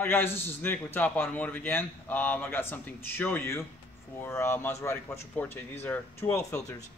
Hi guys, this is Nick with Top Automotive again. Um, I got something to show you for uh, Maserati Quattroporte. These are two oil filters.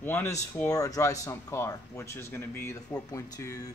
One is for a dry sump car, which is going to be the 4.2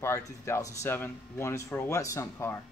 prior to 2007. One is for a wet sump car.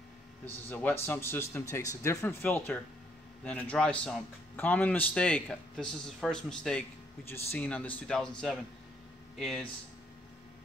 This is a wet sump system, takes a different filter than a dry sump. Common mistake, this is the first mistake we just seen on this 2007, is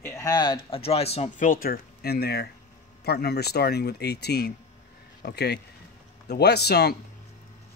it had a dry sump filter in there. Part number starting with 18. Okay, the wet sump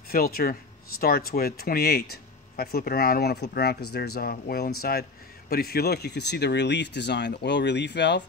filter starts with 28. If I flip it around, I don't want to flip it around because there's uh, oil inside. But if you look, you can see the relief design, the oil relief valve.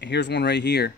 And here's one right here.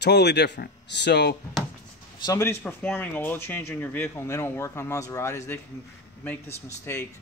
Totally different. So, if somebody's performing oil change on your vehicle and they don't work on Maseratis, they can make this mistake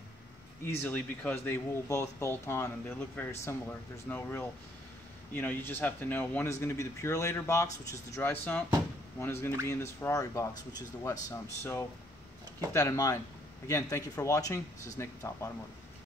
easily because they will both bolt on and they look very similar. There's no real, you know, you just have to know one is going to be the Purolator box, which is the dry sump. One is going to be in this Ferrari box, which is the wet sump. So keep that in mind. Again, thank you for watching. This is Nick with Top Automotive.